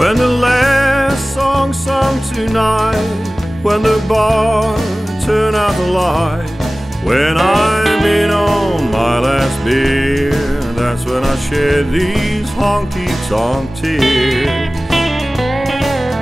When the last song sung tonight, when the bar turn out the light, when I'm in on my last beer, that's when I shed these honky tonk tears.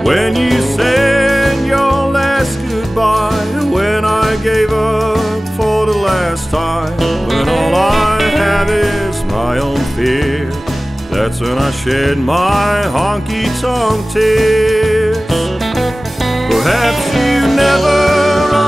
When you said your last goodbye, when I gave up for the last time, when all I have is my own fear, that's when I shed my honky tonk tears. Perhaps you never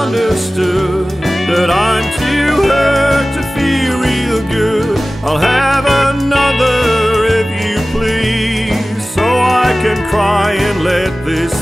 understood that I'm too hurt to feel real good. I'll have another if you please, so I can cry and let this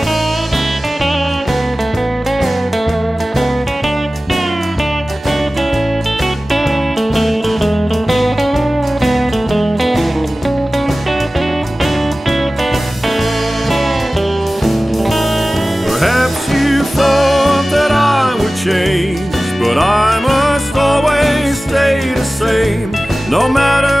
but I must always stay the same, no matter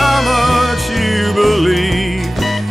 how much you believe.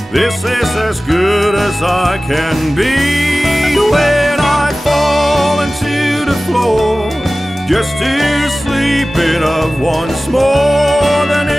This is as good as I can be when I fall into the floor, just to sleep it of once more than